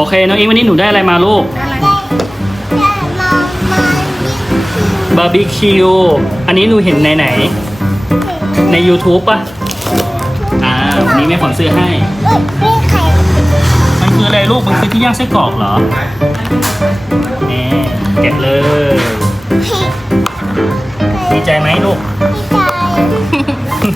โอเค น้องอิงวันนี้หนูได้อะไรมาลูกอะไรบาร์บีคิว อันนี้หนูเห็นในไหน ใน YouTube ป่ะ อ่าวันนี้แม่ขวัญซื้อให้ มันคืออะไรลูก มันคือที่ย่างไส้กรอกเหรอแหมแกะเลย ดีใจไหมลูก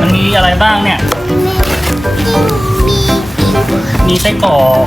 มันมีอะไรบ้างเนี่ย มีไส้กรอก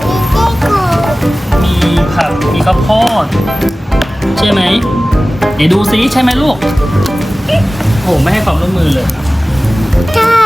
มีผักมีข้าวโพดใช่ไหมเดี๋ยวดูซิใช่ไหมลูกโอ้โหไม่ให้ความร่วมมือเลยใช่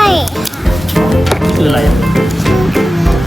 นี่คืออะไร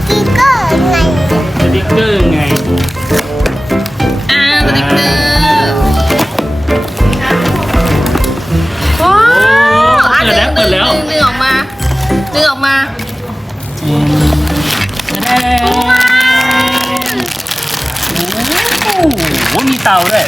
กิ๊กเกอร์ไงสติ๊กเกอร์ไงอ่าสติ๊กเกอร์ เตาด้วย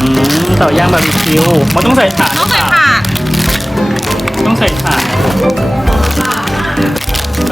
อืมเตาย่างบาร์บีคิวมันต้องใส่ถ่านต้องใส่หรือเปล่าถ่านต้องใส่ถ่าน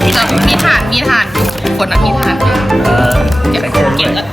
มีแต่ถ่านไหมมีถ่านมีถ่านคนนั้นมีถ่านเออเก็บใส่โคนด้เก็วบยแล้ว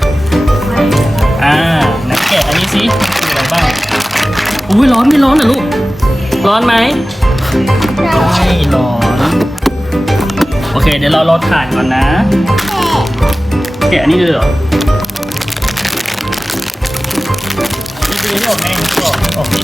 อ่านักแกะอันนี้สิมีอะไรบ้างอุ้ยร้อนไม่ร้อนเหรอลูกร้อนไหมไม่ร้อนโอเค เดี๋ยวเรารอถ่านก่อนนะ แกะอันนี้เลยเหรอ นี่คืออกไงนี่ออกออกนี่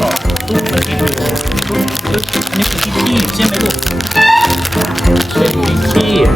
ออกตุ๊บมันกินดูตุ๊บตุ๊บอันนี้คือที่คีบใช่ไหมลูกใช่ที่คีบ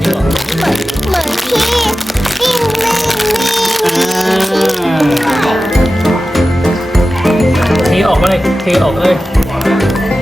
นี่ออกเหมือนที่ที่ไม่มีเทออกมาเลยเทออกเลย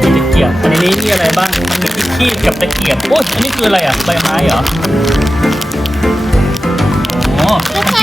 มีตะเกียบอันนี้มีอะไรบ้างมันมีที่คีบกับตะเกียบโอ้ยอันนี้คืออะไรอะใบไม้เหรอ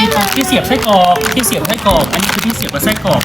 นคือที่เสียบไส้กรอกที่เสียบไส้กรอกอันนี้คือที่เสียบกับไส้กรอก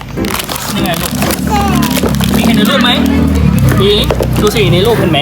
นี่ไงลูกมีเห็นในรูปไหมนี่ดูสิในรูปเห็นไหม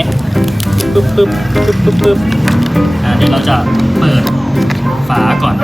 ปึ๊บปึ๊บปึ๊บปึ๊บปึ๊บอ่าเดี๋ยวเราจะเปิดฝาก่อน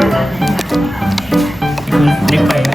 เล็กไปไหม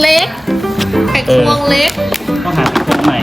เล็กไข่ควงเล็กต้องหาตะโพงใหม่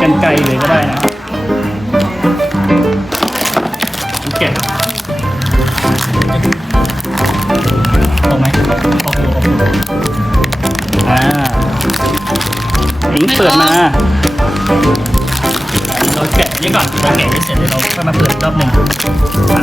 กันไกลเลยก็ได้นะ งก์เปิดมา เราแกะนี่ก่อนเราแกะให้เสร็จเดี๋ยวเราค่อยมาเปิดอีกรอบหนึ่งอ่า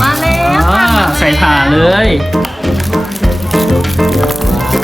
มาแล้วอ่าค่ะใส่ถ่านเลย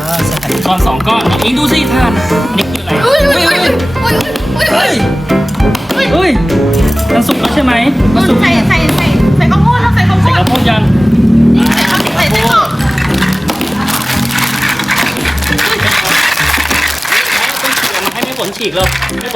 อ่าใส่ถ่านก้อนสองก้อนน้องอิงดูสิถ่านนี่คืออะไรอุ้ยอุ้ยอุ้ยอุ้ยอุ้ยอุ้ยเฮ้ยเฮ้ยมันสุกแล้วใช่ไหม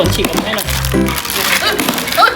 นฉีกออกมาให้หน่อยเอ้ยเอ้ย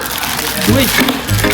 เฮ้ย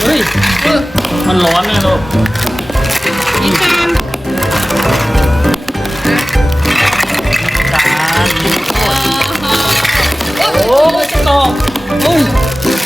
เฮ้ยเออมันร้อนนะลูกนี่การจานเออโอ้ยไส้กรอกอุ้ย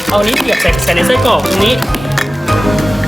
เอานี้เสียบใส่ใส่ในไส้กรอกตรงนี้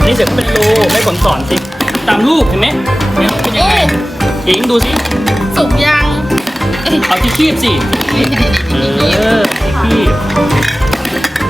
นี่เสียบเป็นรูไม่ฝนสอนสิตามรูปเห็นไหมเนี่ยเป็นยังไงอิงดูสิสุกยัง เอ้ยเอาที่คีบสินี่นี่เอนี่นี่อที่คีบ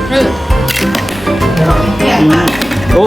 เอออืมโอ้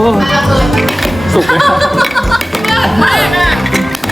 สุกแล้วไม่นะ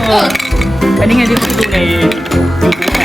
เอออันนี้ไงที่ผมดูในยูทูบ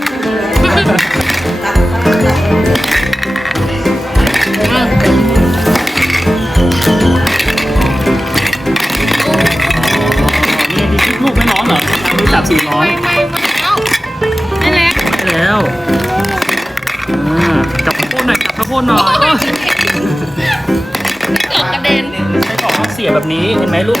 ดหน่อยจับข้าวโพดหน่อยโอ้ยเกือบกระเด็นใช้ของต้องเสียบแบบนี้เห็นไหมลูก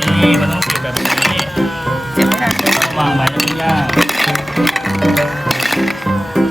นี่มันต้องเสียบแบบนี้เจ็บไม่ได้วางไว้แล้วไม่ยาก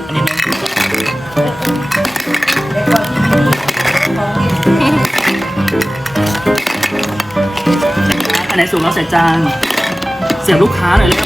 อันนี้น้องดูก่อนแต่ก่อนที่จะนี่ของนี่อันไหนสูงแล้วใส่จานเสียบลูกค้าหน่อยเลย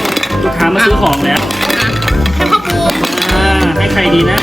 ลูกค้ามาซื้อของแล้วให้พ่อปูอ่าให้ใครดีนะ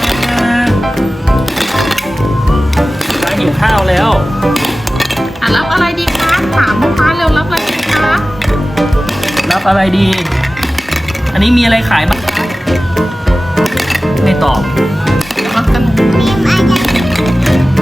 รับอะไรดี อันนี้มีอะไรขายบ้างคะไม่ตอบเอาขนมมีอะไร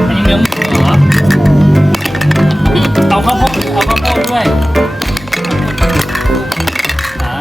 อันนี้เนื้อหมูเหรอเอาข้าวโพดเอาข้าวโพดด้วยอ่า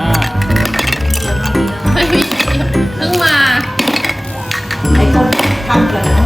ไม่มีเพิ่งมาไอ้คนทำกันนะ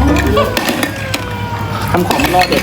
ทำของรอเด็ก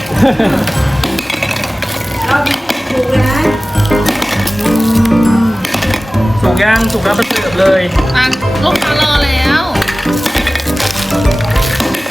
ย่างสุกแล้วไปเสิร์ฟเลยอะลูกค้ารอแล้ว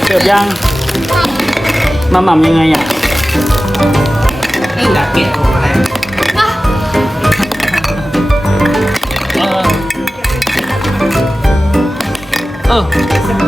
เสิร์ฟย่างมาหม่ำยังไงอะไม่อยากเก็บอะไรอะเออเออ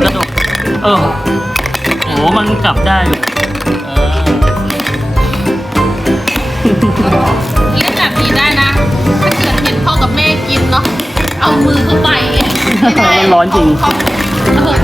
กระดกเออโอ้มันกลับได้เลย เอามือเข้าไปไม่ได้มันร้อนจริง เขาเออ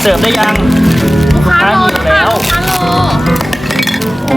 เสิร์ฟได้ยังลูกค้ารอลูกค้าหิวแล้วลูกค้ารอโอ้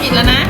ปิดแล้วนะ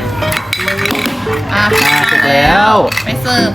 อะมาเสร็จแล้ว ไปเสิร์ฟ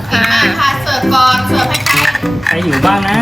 รใครหิวบ้างนะ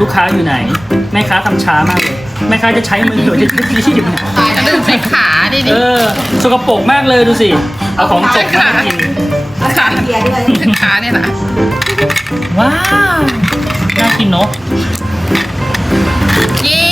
ลูกค้าอยู่ไหน แม่ค้าทำช้ามากเลยแม่ค้าจะใช้มือหรือจะใช้รีบตายแล้วดึงใส่ขาดิดิเออสกปรกมากเลยดูสิเอาของตกมาให้กินขาเบียร์ด้วยขาเนี่ยนะว้าวน่ากินเนาะเย้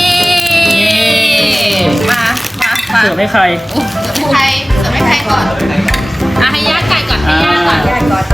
มามามาเสิร์ฟให้ใครใครเสิร์ฟให้ใครก่อนอะให้ย่างไก่ก่อนให้ย่างก่อนแยกก่อน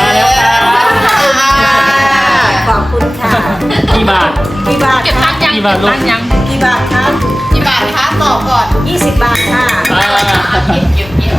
มาแล้ว กี่บาท กี่บาทเก็บตังค์ยังกี่เก็บาทบลูกตังค์ยังกี่บาทคะกี่บาทคะตอบก่อนยี่สิบบาทค่ะอ่าเก็บเก็บเก็บ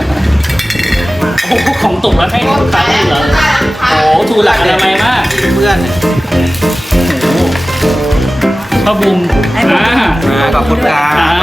โอ้โหของตกแล้วให้ลูกค้ากินเหรอโอ้โหถูกหลักอนามัยมากเพื่อนโอ้โหพ่อบุมอ่ามาขอบคุณครับ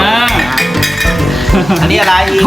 อ่าอันนี้อะไรอีก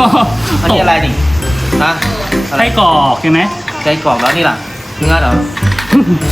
อันนี้อะไรนี่ฮะอะไรไส้กรอกใช่ไหมใจกรอบแล้วนี่ล่ะเนื้อเหรอ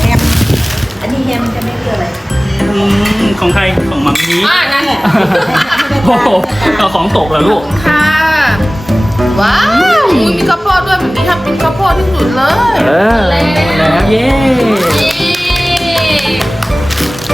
แฮม อันนี้แฮมจะไม่เลือกอะไรอืมของใครของมัมมี่อ่านั่นแหละโอ้โหเอาของตกเหรอลูก ค่ะ ว้าวอุ๊ยมีข้าวโพดด้วยแบบนี้ทำเป็นข้าวโพดที่สุดเลยเออแล้วเย้เย้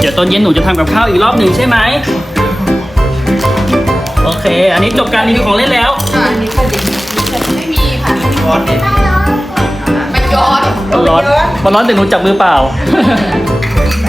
เดี๋ยวตอนเย็นหนูจะทำกับข้าวอีกรอบหนึ่งใช่ไหม โอเค อันนี้จบการรีวิวของเล่นแล้วค่ะไม่มีค่ะร้อนเนี่ยมันย้อน มันร้อน มันร้อนแต่หนูจับมือเปล่า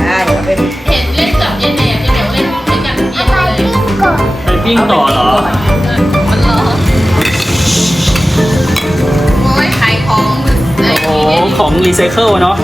ได้เอาเป็นเห็นเล่นกับเยนแหนมเยนแหนมเล่นด้วยกันเย็นเลยก่อนไปปิ้งต่อเหรอมันร้อนโอ้ยขายของไอ้โอ้นี่โหของรีไซเคิลเนาะ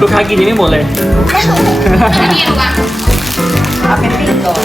ลูกค้ากินยังไม่หมดเลยไม่มีหรอกอะเอาเป็นปิ้งก่อน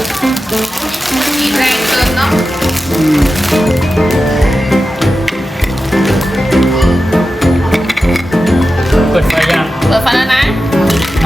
กินแรงเกินเนาะ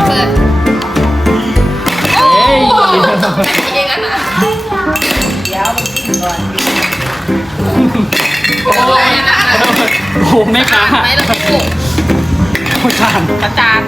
เปิดโอ้เอ้ยโหเองนะเดี๋ยวมันก่อนโอ้ยโอ้โหแม่ค้าไม่ละลูกโอ้จานประจาน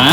อ่า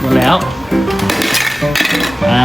หมดแล้ว อ่า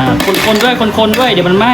คนๆด้วย คนๆด้วย เดี๋ยวมันไหม้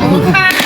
ขอบคุณค่ะ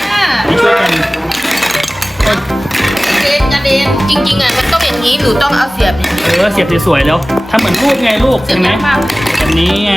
จริงๆอะมันต้องอย่างนี้หนูต้องเอาเสียบเนี่ยเออเสียบสวยๆแล้วทำเหมือนรูปไงลูกเสียเห็บนไหมยากมากแบบนี้ไง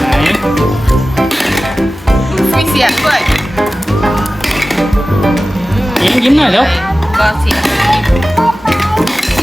ไหนมีเสียบด้วยยิ้มยิ้มหน่อยแล้วก็เสียบ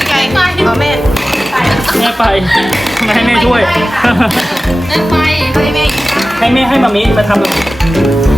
ไก่ไก่เอาแม่ไปแม่ไปไม่ให้แม่ช่วย เล่นไปให้แม่อีก ให้แม่ให้มามิมาทำ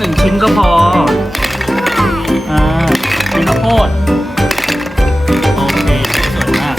หนึ่งชิ้นก็พอ อ่ามีข้าวโพด โอเคสวยมาก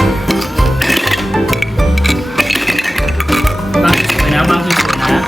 บางสวยนะบางคือสวยนะ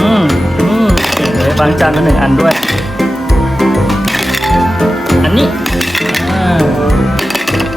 อืมอืมเดี๋ยบางจานละหนึ่งอันด้วย อันนี้ อ่า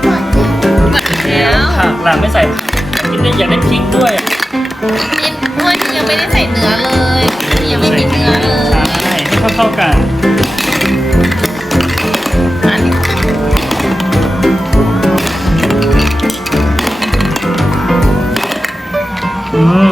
หมดแล้วผักหลังไม่ใส่กินได้อยากได้พริกด้วยอะ นี่อ้วนยังไม่ได้ใส่เนื้อเลยยังไม่มีเนื้อเลยใช่ให้เข้าๆกันอันนี้อืม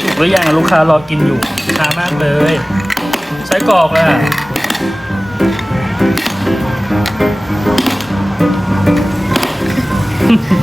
ถูกหรือยังลูกค้ารอกินอยู่ช้ามากเลยไส้กรอกอะ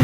เ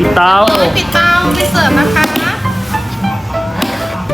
ปิดเตาโอ้ยปิดเตาไม่เสิร์ฟนะคะ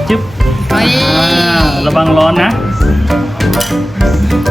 จึ๊บเฮ้ยอ่าระวังร้อนนะ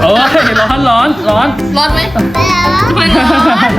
โอ้ยร้อนร้อนร้อน ร้อนไหมแล้วไม่ร้อน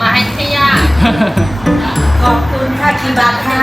มาให้ให้ย่าขอบคุณค่ะกี่บาทคะ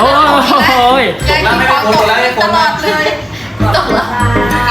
โอ้ยยายกินของตกตลอดเลยตกแล้วค่ะ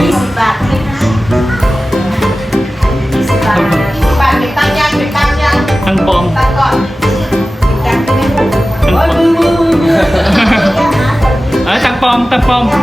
ยี่สิบบาทให้นะยี่สิบบาทยี่สิบบาทเก็บตังค์ยังเก็บตังค์ยังทั้งปองตังค์ก่อนจังไม่รู้ทั้งปโอ้อยงมือมือมือมือเอ้ยตังปอมตังปอมยัง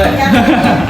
ด้วยยังไม่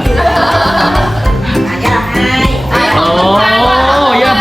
กินเลยอะย่าให้โอ้เยี่ยม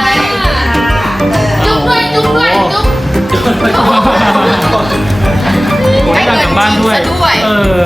จุ๊บด้วยจุ๊บด้วยจุ๊บให้ตังกลับบ้านด้วยให้เงินจริงซะด้วย เออ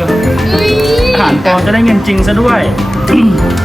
อุ้ยอาหารปลอมจะได้เงินจริงซะด้วย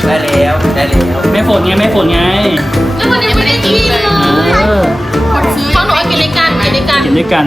ได้แล้วได้แล้ว แม่ฝนไงแม่ฝนไง แล้ววันนี้ไม่ได้กินเลยเออ เขาหนูให้กินด้วยกันกินด้วยกัน กินด้วยกัน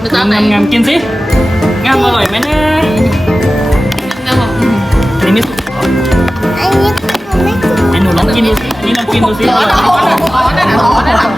หรือจะเอาไหนงามงามๆกินสิงามอร่อยไหมนะ แล้วบอกอืมอันนี้ไม่ อ้หนูลองกินดูสิอันนี้ลองกินดูสิอร้อร่นอยร้อนร้อนร้อนร้อนร้อน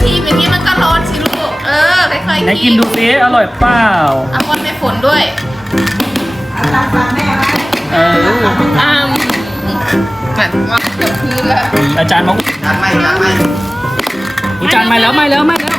ทีอย่างนี้มันก็ร้อนสิลูก เออค่อยๆไหนกินดูสิอร่อยเปล่าเอาบอลไปฝนด้วยเอาตังค์ฝากแม่ไว้เอออ้ามแบบว่าเกือบพื้นแล้วอาจารย์มาจานไหมจานไหมอุยจานมาแล้วมาแล้วมาแล้ว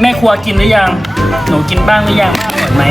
แม่ครัวกินหรือยัง หนูกินบ้างหรือยังอร่อยไหม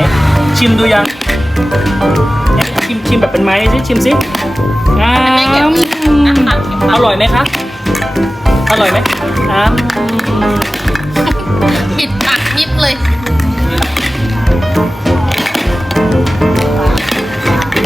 ชิมดูยังเนี่ยชิมชิมแบบเป็นไม้สิชิมสิอ้าไม่เก็บวอะตัดเก็บอร่อยไหมคะอร่อยไหมอ้าวปิดปากนิบเลย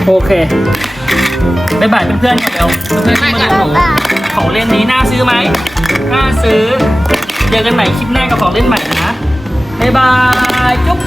โอเคบ๊ายบายเพื่อนๆก่อนเร็วเพื่อนๆที่มาดูหนูของเล่นนี้น่าซื้อไหมน่าซื้อ เจอกันใหม่คลิปหน้ากับของเล่นใหม่นะบ๊ายบาย จุ๊บ